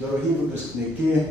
Дорогі випускники,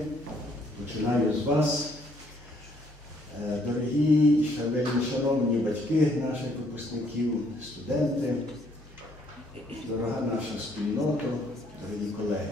починаю з вас. Е, Дорогі вельми шановні батьки наших випускників, студенти, дорога наша спільнота, дорогі колеги.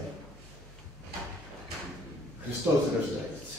Христос рождається.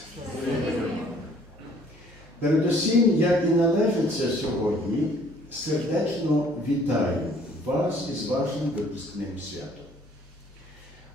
Передусім, як і належиться сьогодні, сердечно вітаю вас із вашим випускним святом.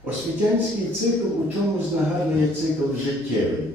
Освітянський цикл у чомусь нагадує цикл життєвий.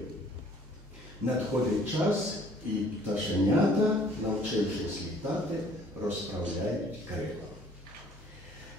Надходить час, і пташенята, навчившись літати, розправляють крила.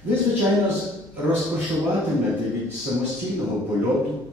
Ви, звичайно, розкошуватимете від самостійного польоту,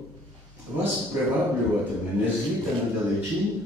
вас приваблюватиме незліта надалечінь,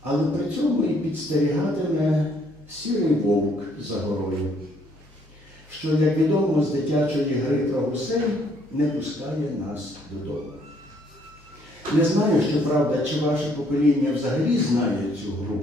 але при цьому і підстерігатиме сірий вовк за горою, що, як відомо, з дитячої гри про гусей не пускає нас додому. Не знаю, що правда, чи ваше покоління взагалі знає цю гру,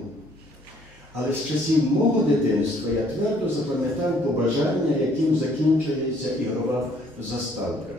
але з часів мого дитинства я твердо запам'ятав побажання, яким закінчується ігрова заставка.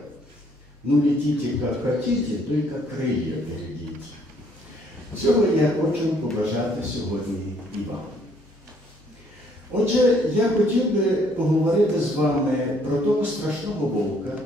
Ну, літіть, як хотіть, тільки крилля берегіть. Цього я хочу побажати сьогодні і вам. Отже, я хотів би поговорити з вами про того страшного вовка,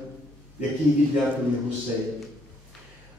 який відлякує гусей,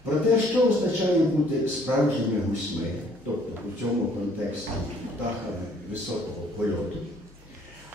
про те, що означає бути справжніми гусьми, тобто у цьому контексті птахами високого польоту,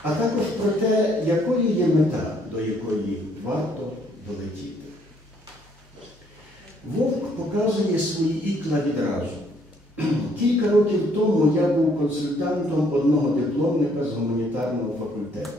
а також про те, якою є мета, до якої варто долетіти. Вовк показує свої ікла відразу. Кілька років тому я був консультантом одного дипломника з гуманітарного факультету.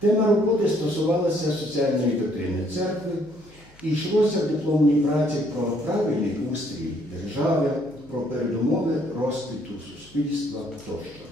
Тема роботи стосувалася соціальної доктрини церкви і йшлося в дипломній праці про правильний устрій держави, про передумови розквіту суспільства тощо.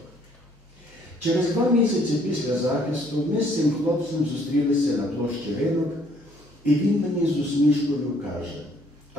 Через два місяці після захисту ми з цим хлопцем зустрілися на площі ринок, і він мені з усмішкою каже.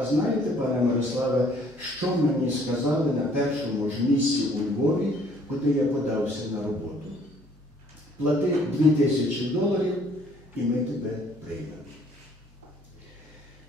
А знаєте, пане Мирославе, що мені сказали на першому ж місці у Львові, куди я подався на роботу? Плати 2 тисячі доларів, і ми тебе приймемо.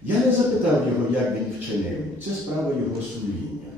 Я не запитав його, як він вчинив. Це справа його сумління.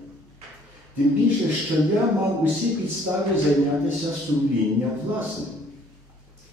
Тим більше, що я мав усі підстави зайнятися сумлінням власним.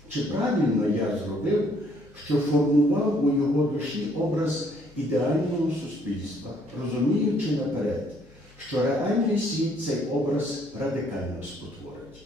Чи правильно я зробив, що формував у його душі образ ідеального суспільства, розуміючи наперед, що реальний світ цей образ радикально спотворить.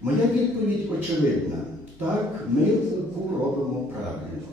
Моя відповідь очевидна. Так, ми в робимо правильно.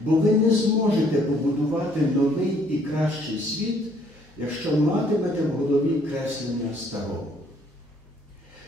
Бо ви не зможете побудувати новий і кращий світ, якщо матимете в голові креслення старого.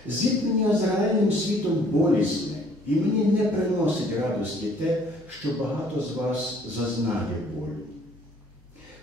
Зіткнення з реальним світом болісне, і мені не приносить радості те, що багато з вас зазнає болю.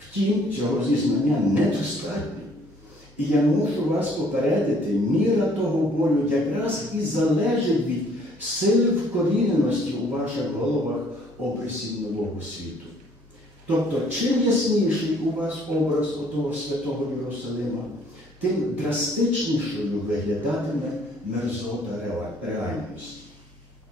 Втім, цього зізнання недостатньо. І я мушу вас попередити, міра того болю якраз і залежить від сили вкоріненості у ваших головах образів нового світу. Тобто, чим ясніший у вас образ отого святого Єрусалима, тим драстичнішою виглядатиме мерзота реальності.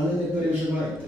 Але не переживайте.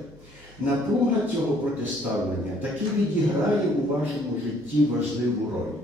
Напруга цього протиставлення таки відіграє у вашому житті важливу роль.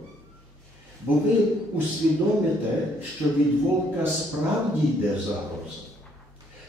Бо ви усвідомите, що від вовка справді йде загроза.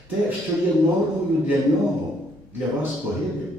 Те, що є нормою для нього, для вас погибель.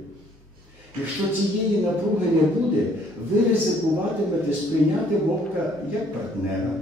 Якщо цієї напруги не буде, ви ризикуватимете сприйняти вовка як партнера,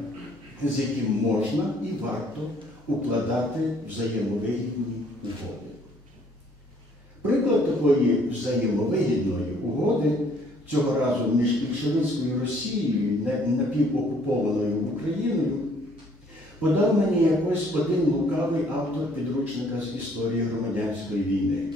з яким можна і варто укладати взаємовигідні угоди. Приклад такої взаємовигідної угоди цього разу між більшовицькою Росією і напівокупованою Україною подав мені якось один лукавий автор підручника з історії громадянської війни.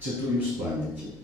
Цитую з пам'яті.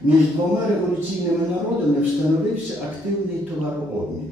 Між двома революційними народами встановився активний товарообмін.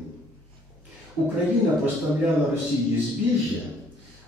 Україна поставляла Росії збіжжя,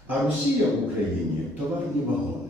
а Росія в Україні товарні вагони.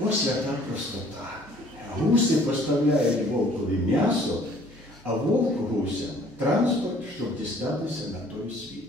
Ось яка простота. Гуси поставляють вовкові м'ясо, а вовк гусям транспорт, щоб дістатися на той світ.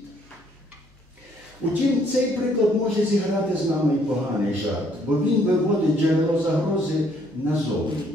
Утім, цей приклад може зіграти з нами і поганий жарт, бо він виводить джерело загрози назовні.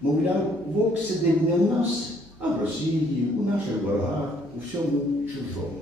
Мовляв, вовк сидить не в нас, а в Росії, у наших ворогах, у всьому чужому.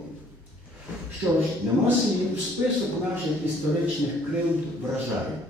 Що ж, нема слів, список наших історичних кривд вражає.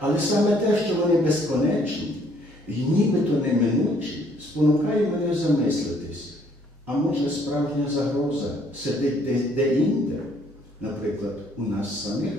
Але саме те, що вони безконечні і нібито неминучі, спонукає мене замислитись, а може справжня загроза сидить де-інде, наприклад, у нас самих?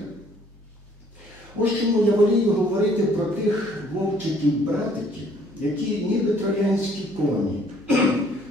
Ось чому я волію говорити про тих вовчиків-братиків, які ніби троянські коні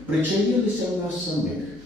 причаїлися в нас самих,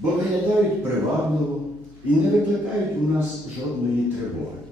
бо виглядають привабливо і не викликають у нас жодної тривоги.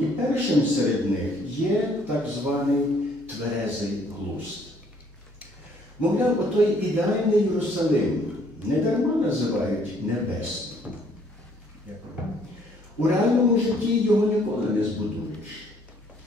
І першим серед них є так званий тверезий глузд. Мовляв, отой ідеальний Єрусалим недарма називають небесним. У реальному житті його ніколи не збудуєш.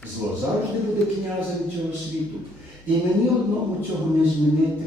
Зло завжди буде князем цього світу. І мені одному цього не змінити.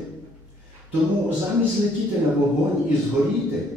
Тому замість летіти на вогонь і згоріти,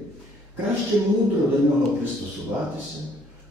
краще мудро до нього пристосуватися,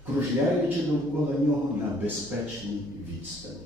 кружляючи довкола нього на безпечній відстані.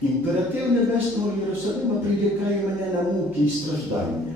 Імператив Небесного Єрусалима прирікає мене на муки і страждання,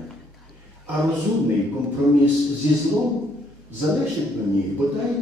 а розумний компроміс зі злом залишить мені бодай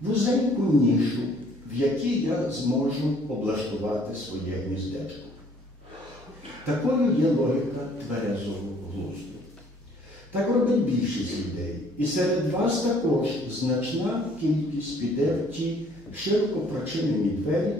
вузеньку нішу, в якій я зможу облаштувати своє гніздечко. Такою є логіка тверезого глузду. Так робить більшість людей. І серед вас також значна кількість піде в ті широко прочинені двері,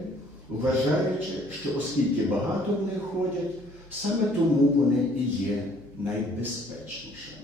вважаючи, що оскільки багато в них ходять, саме тому вони і є найбезпечнішими.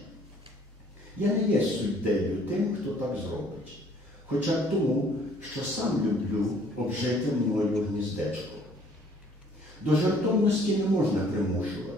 Я не є суддею тим, хто так зробить, хоча б тому, що сам люблю обжити мною гніздечко. До жертовності не можна примушувати,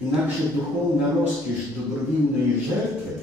інакше духовна розкіш добровільної жертви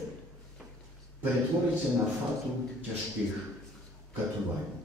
перетвориться на фату тяжких катувань.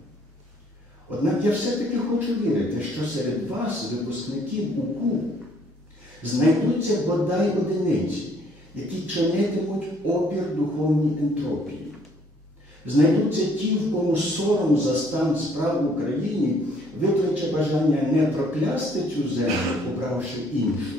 Однак я все-таки хочу вірити, що серед вас, випускників УКУ, знайдуться бодай одиниці, які чинитимуть опір духовній ентропії. Знайдуться ті, в кому сором за стан справ в Україні викличе бажання не проклясти цю землю, обравши іншу,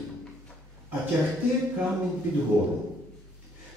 а тягти камінь під гору.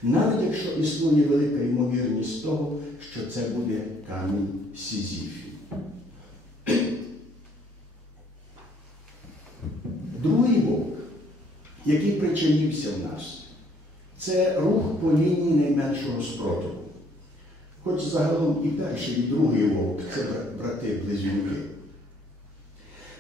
Навіть якщо існує велика ймовірність того, що це буде камінь Сізіфі. Другий вовк, який причаївся в нас, це рух по лінії найменшого спротиву. Хоч загалом і перший, і другий вовк це брати-близнюки.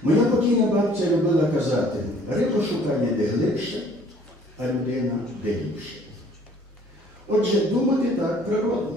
Моя покійна бабця любила казати, риба шукає де глибше, а людина де ліпше. Отже, думати так природно.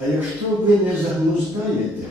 А якщо ви не загнуздаєте,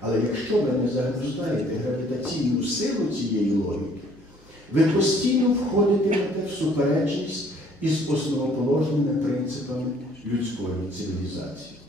але якщо ви не загнуздаєте гравітаційну силу цієї логіки, ви постійно входитимете в суперечність із основоположними принципами людської цивілізації.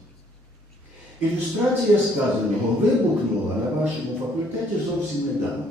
Ілюстрація сказаного вибухнула на вашому факультеті зовсім недавно.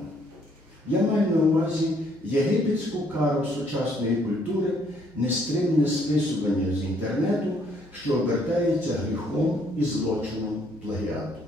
Я маю на увазі єгипетську кару сучасної культури, нестримне списування з інтернету, що обертається гріхом і злочином плагіату.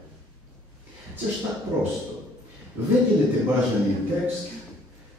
Це ж так просто. Виділити бажаний текст,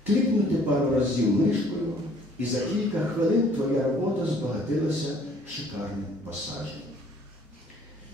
клікнути пару разів мишкою, і за кілька хвилин твоя робота збагатилася шикарним пасажем.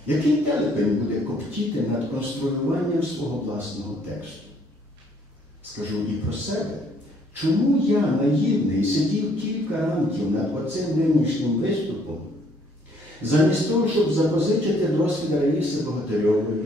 Який телепень буде коптіти над конструюванням свого власного тексту? Скажу і про себе. Чому я, наївний, сидів кілька ранків над оцим нинішнім виступом, замість того, щоб запозичити досвід Раїси Богатирьової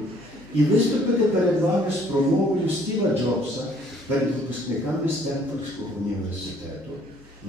і виступити перед вами з промовою Стіва Джобса перед випускниками Стенфордського університету,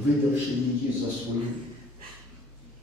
видавши її за свою?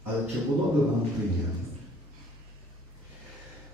Але чи було би вам приємно?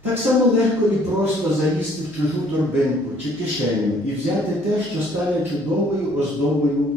Так само легко і просто залізти в чужу торбинку чи кишеню і взяти те, що стане чудовою оздобою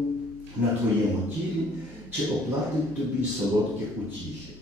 на твоєму тілі, чи оплатить тобі солодкі утіхи.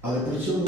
Але при цьому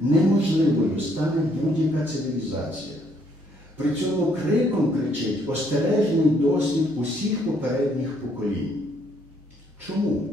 неможливою стане будь-яка цивілізація. При цьому криком кричить остережний досвід усіх попередніх поколінь. Чому?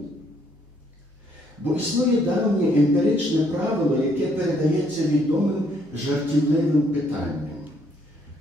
Бо існує давнє емпіричне правило, яке передається відомим жартівливим питанням.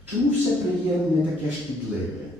Чому все приємне таке шкідливе,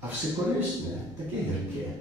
а все корисне таке гірке?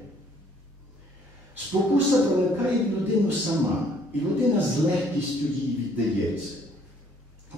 Спокуса проникає в людину сама, і людина з легкістю їй віддається.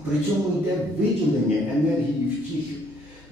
При цьому йде виділення енергії втіхи,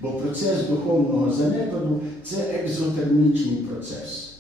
бо процес духовного занепаду це екзотермічний процес.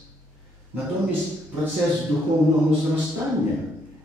Натомість процес духовного зростання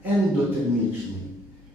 ендотермічний.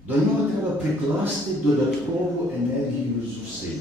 До нього треба прикласти додаткову енергію зусиль.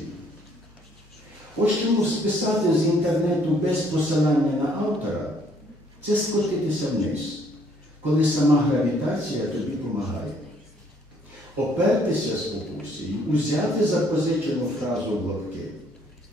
Ось чому списати з інтернету без посилання на автора це скотитися вниз, коли сама гравітація тобі допомагає. Опертися з спокусі і узяти запозичену фразу в лапки,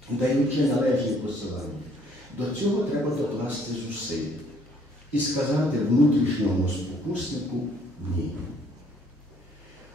даючи належні посилання. До цього треба докласти зусиль і сказати внутрішньому спокуснику ні.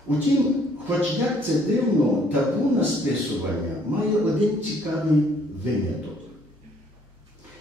Утім, хоч як це дивно, табу на списування має один цікавий виняток.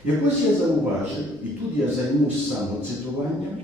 Якось я зауважив, і тут я займусь самоцитуванням,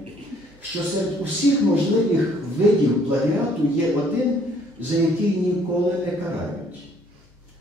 що серед усіх можливих видів плагіату є один, за який ніколи не карають,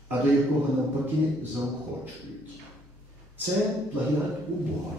а до якого навпаки заохочують. Це плагіат у Бога.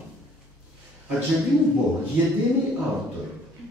Адже він Бог єдиний автор,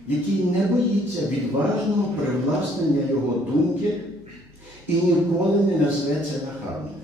який не боїться відважного привласнення його думки і ніколи не назветься нахабним.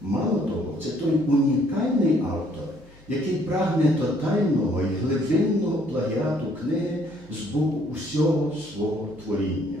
Мало того, це той унікальний автор, який прагне тотального і глибинного плагіату книги з боку усього свого творіння.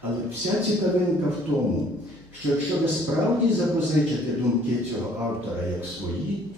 Але вся цікавинка в тому, що якщо ви справді запозичите думки цього автора як свої,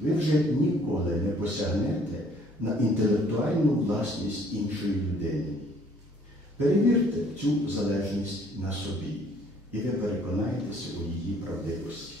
ви вже ніколи не посягнете на інтелектуальну власність іншої людини. Перевірте цю залежність на собі, і ви переконаєтеся у її правдивості.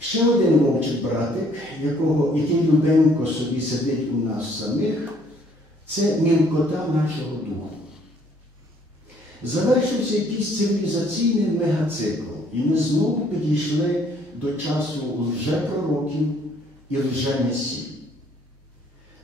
Ще один вовчий братик, якого, який любенько собі сидить у нас самих, це мілкота нашого духу. Завершився якийсь цивілізаційний мегацикл, і ми знову підійшли до часу лжепророків і лжемесій.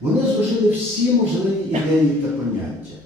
Вони зложили всі можливі ідеї та поняття,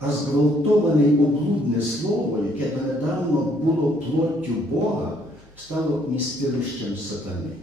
а зґвалтоване й облудне слово, яке донедавно було плоттю Бога, стало містилищем сатани.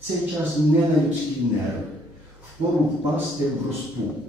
Цей час не на людський нерв, впору впасти в розпуку.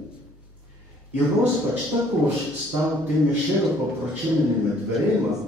І розпач також став тими широко прочиненими дверима,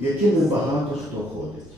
якими багато хто ходить.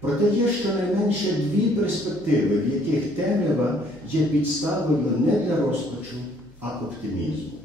Проте є щонайменше дві перспективи, в яких темрява є підставою не для розпачу, а оптимізму.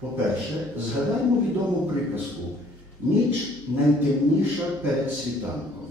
По-перше, згадаймо відому приказку ніч найтемніша перед світанком.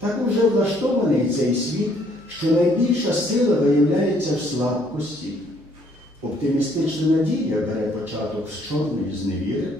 Так уже влаштований цей світ, що найбільша сила виявляється в слабкості. Оптимістична надія бере початок з чорної зневіри,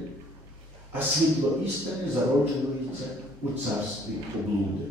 а світло істини зароджується у царстві облуди.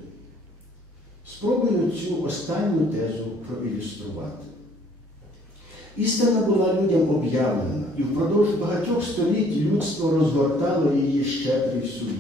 Спробую цю останню тезу проілюструвати. Істина була людям об'явлена, і впродовж багатьох століть людство розгортало її ще при собі.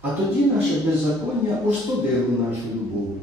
А тоді наше беззаконня остудило нашу любов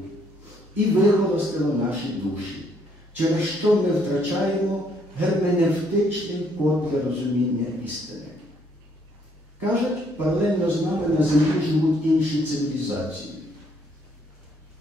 і виголостило наші душі, через що ми втрачаємо герменевтичний код для розуміння істини. Кажуть, паралельно з нами на землі живуть інші цивілізації,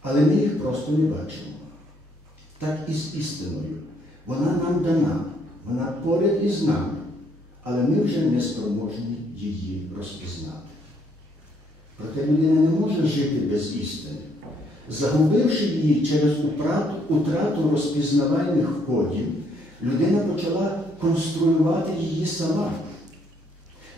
але ми їх просто не бачимо. Так і з істиною. Вона нам дана, вона поряд із нами, але ми вже не спроможні її розпізнати. Проте людина не може жити без істини. Загубивши її через утрату розпізнавальних кодів, людина почала конструювати її сама.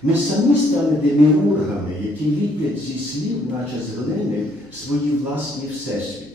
Ми самі стали деміургами, які ліплять зі слів, наче з глини, свої власні всесвіти.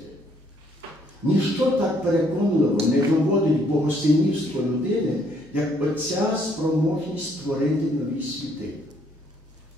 Ніщо так переконливо не доводить богосинівство людини, як оця спроможність створити нові світи.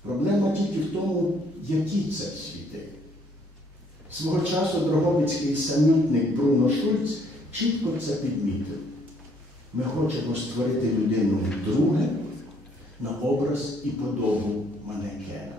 Проблема тільки в тому, які це світи. Свого часу Дрогобицький самітник Бруно Шульц чітко це підмітив. Ми хочемо створити людину вдруге на образ і подобу манекена.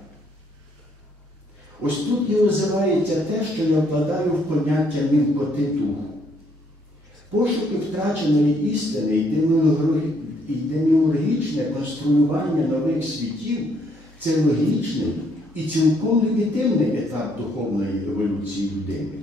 Ось тут і озивається те, що я вкладаю в поняття мілкоти духу. Пошуки втраченої істини і деміургічне конструювання нових світів це логічний і цілком легітимний етап духовної еволюції людини.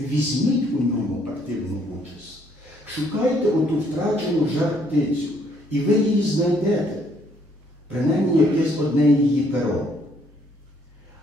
Візьміть у ньому активну участь. Шукайте оту втрачену жартицю, і ви її знайдете, принаймні якесь одне її перо.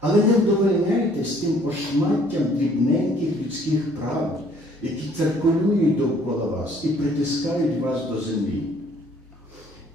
Але не вдовольняйтесь тим ошматтям дрібненьких людських правд, які циркулюють довкола вас і притискають вас до землі.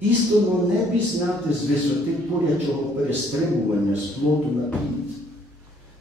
Істинно не пізнати з висоти порячого перестрибування з плоту на плід.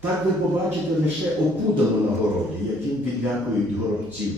Так ви побачите лише опудало на городі, яким відлякують горобців.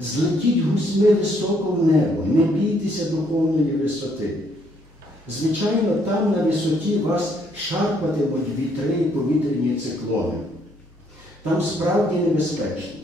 Злетіть гусьми високо в небо, не бійтеся духовної висоти. Звичайно, там на висоті вас шарпатимуть вітри і повітряні циклони. Там справді небезпечно.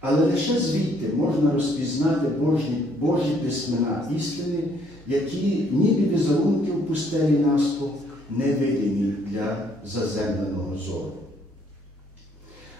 Але лише звідти можна розпізнати Божі, Божі письмена істини, які ніби візерунки в пустелі Наско невидимі для заземленого зору.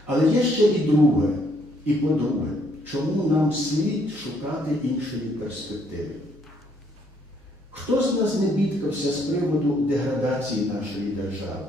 Але є ще і друге, і по-друге, чому нам слід шукати іншої перспективи. Хто з нас не бідкався з приводу деградації нашої держави?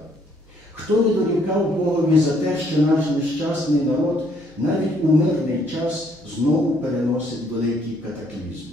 Хто не дорікав Богові за те, що наш нещасний народ навіть у мирний час знову переносить великі катаклізми?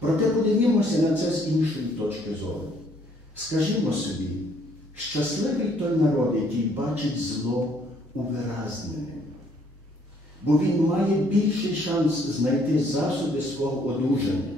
Проте подивімося на це з іншої точки зору. Скажімо собі, щасливий той народ, який бачить зло увиразненим, бо він має більший шанс знайти засоби свого одужання.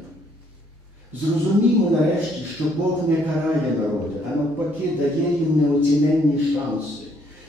Зрозумімо нарешті, що Бог не карає народи, а навпаки дає їм неоціненні шанси.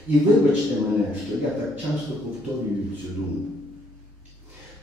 І вибачте мене, що я так часто повторюю цю думку.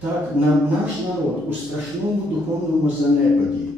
Так, наш народ у страшному духовному занепаді,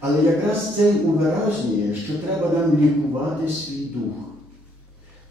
але якраз це увиразнює, що треба нам лікувати свій дух.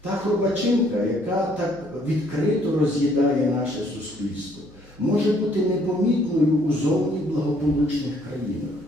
Та хробачинка, яка так відкрито роз'їдає наше суспільство, може бути непомітною у зовні благополучних країнах.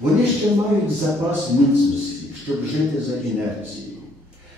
Вони ще мають запас міцності, щоб жити за інерцією.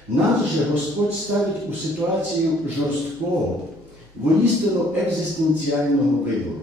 Нас же Господь ставить у ситуацію жорсткого, воістину екзистенціального вибору.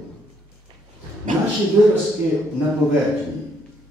Наші виразки на поверхні,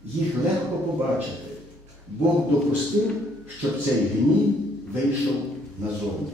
їх легко побачити. Бог допустив, щоб цей гній вийшов назовні.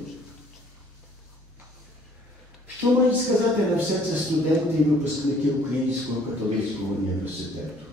Що мають сказати на все це студенти і випускники Українського католицького університету?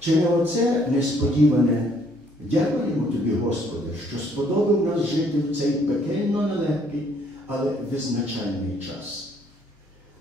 Чи не оце несподіване? Дякуємо тобі, Господи, що сподобав нас жити в цей пекельно нелегкий, але визначальний час.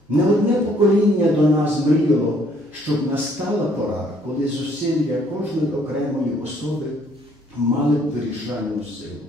Не одне покоління до нас мріяло, щоб настала пора, коли зусилля кожної окремої особи мали б вирішальну силу.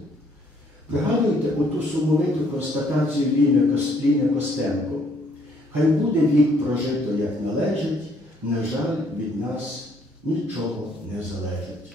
Пригадуйте оту сумовиту констатацію Ліни Костенко. Хай буде вік прожито, як належить, на жаль, від нас нічого не залежить.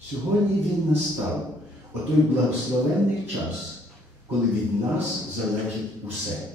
Сьогодні він настав отой благословенний час, коли від нас залежить усе.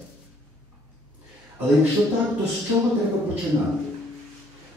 Але якщо так, то з чого треба починати?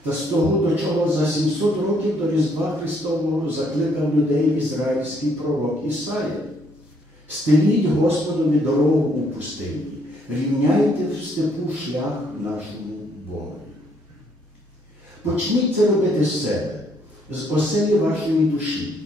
Та з того, до чого за 700 років до Різдва Христового закликав людей ізраїльський пророк Ісая. Стеліть Господові дорогу у пустині, рівняйте в степу шлях нашому Богу. Почніть це робити з себе, з оселі вашої душі.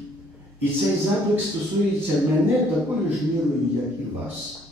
І цей заклик стосується мене такою ж мірою, як і вас.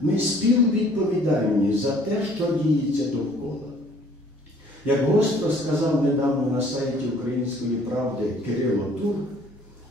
Ми співвідповідальні за те, що діється довкола. Як гостро сказав недавно на сайті Української правди Кирило Тур,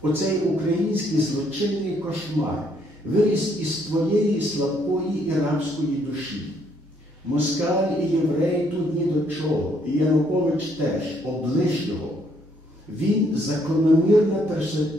оцей український злочинний кошмар виріс із твоєї слабкої і рабської душі. Москаль і єврей тут ні до чого, і Янукович теж оближ його. Він закономірна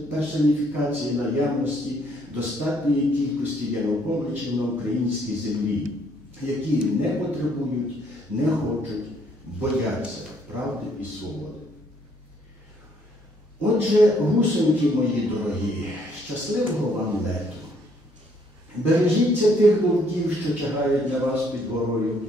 персоніфікація наявності достатньої кількості Януковичів на українській землі, які не потребують, не хочуть, бояться правди і свободи. Отже, гусеньки мої дорогі, щасливого вам лету! Бережіться тих вовків, що чагають для вас під горою,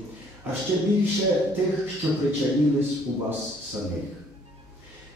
а ще більше тих, що причаїлись у вас самих.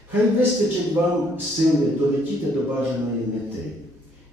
Хай вистачить вам сили долетіти до бажаної мети.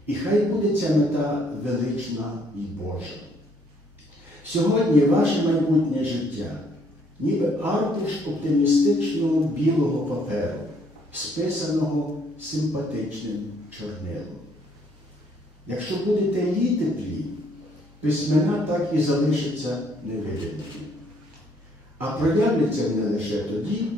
І хай буде ця мета велична і Божа. Сьогодні ваше майбутнє життя, ніби аркуш оптимістичного білого паперу, списаного симпатичним чорнилом. Якщо будете лі теплі, письмена так і залишаться невидимими. А проявляться вони лише тоді,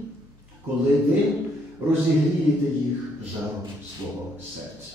коли ви розігрієте їх жаром свого серця.